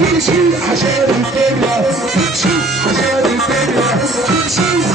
Shoot, shoot, I shall be bigger. Shoot, I shall be bigger. Shoot, shoot.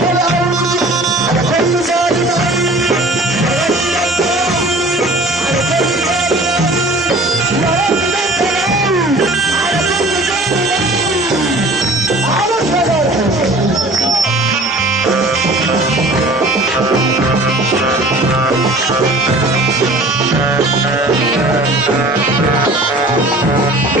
Thank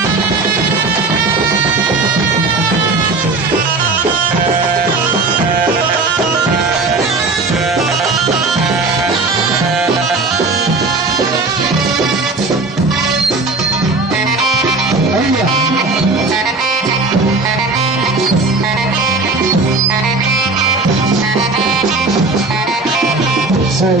Say,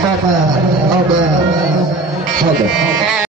Father, Father, Father.